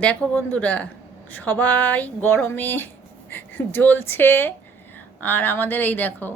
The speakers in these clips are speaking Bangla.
দেখো বন্ধুরা, সবাই গরমে জ্বলছে। আর আমাদের এই দেখো,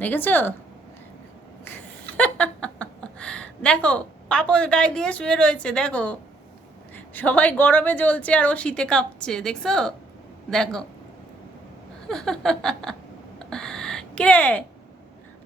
দেখেছ? দেখো, পাপড় গায়ে দিয়ে শুয়ে রয়েছে, দেখো। সবাই গরমে জ্বলছে আর ও শীতে কাঁপছে, দেখছ? দেখো। কিরে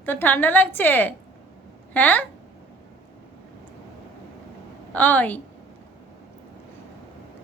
তো ঠান্ডা লাগছে? হ্যাঁ? ওই।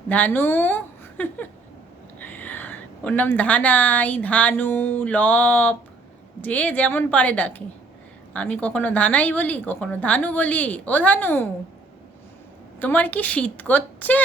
ধানু। ওর নাম ধানাই, ধানু, লপ, যে যেমন পারে ডাকে। আমি কখনো ধানাই বলি, কখনো ধানু বলি। ও ধানু, তোমার কি শীত করছে?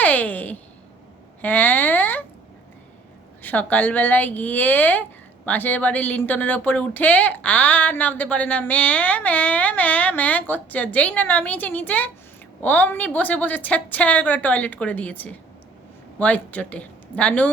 হ্যাঁ? সকালবেলায় গিয়ে পাশের বাড়ির লিন্টনের ওপরে উঠে আর নামতে পারে না। ম্যা ম্যা ম্যা ম্যা করছে। যেই না নামিয়েছে নিচে, অমনি বসে বসে ছ্যাচ্ছ্যার করে টয়লেট করে দিয়েছে। ভয়ের চোটে। ধানু,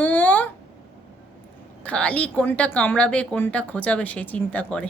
খালি কোনটা কামড়াবে, কোনটা খোঁচাবে সে চিন্তা করে।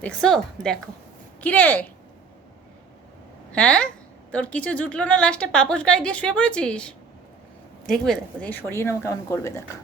দেখছ? দেখো। কিরে? হ্যাঁ? তোর কিছু জুটলো না লাস্টে পাপস গায়ে দিয়ে শুয়ে পড়েছিস? দেখবে, দেখো, যে সরিয়ে নেব কেমন করবে, দেখো।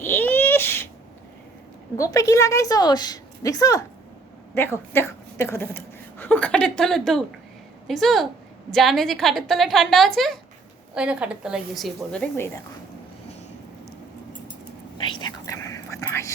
ইস! গোপে কি লাগাইছোস? দেখছ? দেখো দেখো দেখো দেখো দেখো। খাটের তলায় দৌড়। দেখছ? জানে যে খাটের তলায় ঠান্ডা আছে? ওই না খাটের তলায় গিয়ে শুয়ে পড়বে, দেখবে এই দেখো। এই দেখো কেমন বদমাস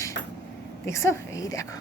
দেখছ? এই দেখো।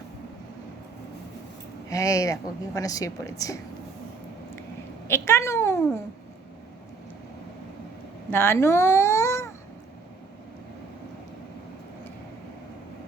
হ্যাঁ এই দেখো কি ওখানে শুয়ে পড়েছে। একানু! নানু!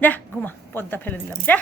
যা, ঘুমা, পদ্মা ফেলে দিলাম, যা।